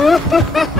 Ha ha ha!